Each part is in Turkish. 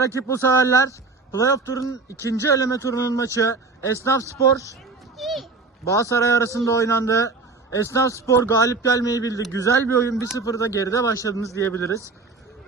Rakip bu seferler. Playoff turun ikinci eleme turunun maçı. Esnaf Spor Bağsaray arasında oynandı. Esnaf Spor galip gelmeyi bildi. Güzel bir oyun 1-0'da geride başladınız diyebiliriz.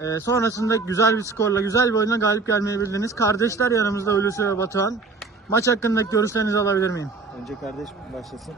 Ee, sonrasında güzel bir skorla, güzel bir oyunla galip gelmeyi bildiniz. Kardeşler yanımızda Hulusi ve Batuhan. Maç hakkındaki görüşlerinizi alabilir miyim? Önce kardeş başlasın.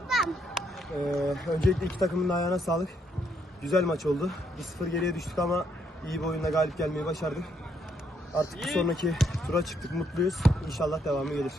Ee, öncelikle iki takımın da ayağına sağlık. Güzel maç oldu. 1-0 geriye düştük ama iyi bir oyunla galip gelmeyi başardık. Artık bir sonraki tura çıktık mutluyuz. İnşallah devamı gelir.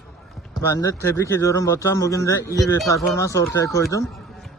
Ben de tebrik ediyorum Batuhan. Bugün de iyi bir performans ortaya koydun.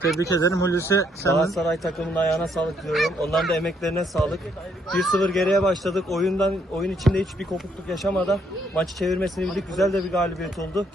Tebrik ederim Hulusi. Sen Galatasaray takımının ayağına sağlık diliyorum. Onların da emeklerine sağlık. 1-0 geriye başladık. Oyundan oyun içinde hiçbir kopukluk yaşamadan maçı çevirmesini bildik. Güzel de bir galibiyet oldu.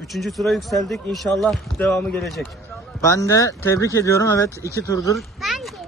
Üçüncü tura yükseldik. İnşallah devamı gelecek. Ben de tebrik ediyorum. Evet iki turdur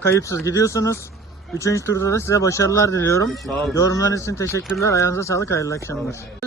kayıpsız gidiyorsunuz. Üçüncü turda da size başarılar diliyorum. Yorumlarınız için teşekkürler. Ayağınıza sağlık. Hayırlı akşamlar.